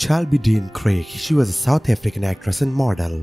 Charlbi Dean Craig, she was a South African actress and model.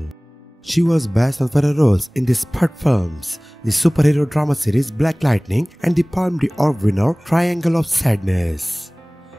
She was best known for her roles in the Spud films, the superhero drama series Black Lightning and the Palme d'Or winner Triangle of Sadness.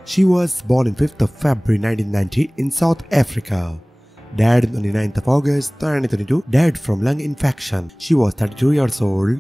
She was born on 5th of February 1990 in South Africa. Died on 29th of August 2022, died from lung infection. She was 32 years old.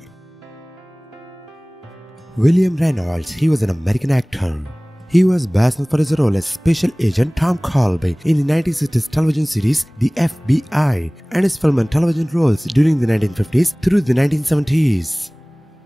William Reynolds, he was an American actor. He was best known for his role as Special Agent Tom Colby in the 1960s television series The FBI and his film and television roles during the 1950s through the 1970s.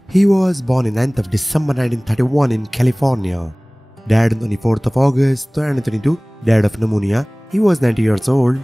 He was born on 9th of December 1931 in California. Died on 24th of August 2022, died of pneumonia. He was 90 years old.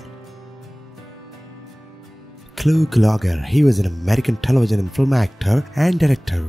Clu Gulager, he was an American television and film actor and director.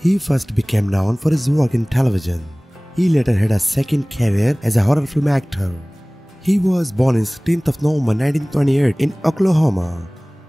He first became known for his work in television. He later had a second career as a horror film actor. He was born on 16th of November 1928 in Oklahoma.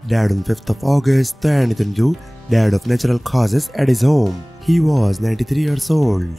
Died on 5th of August 2022, died of natural causes at his home. He was 93 years old.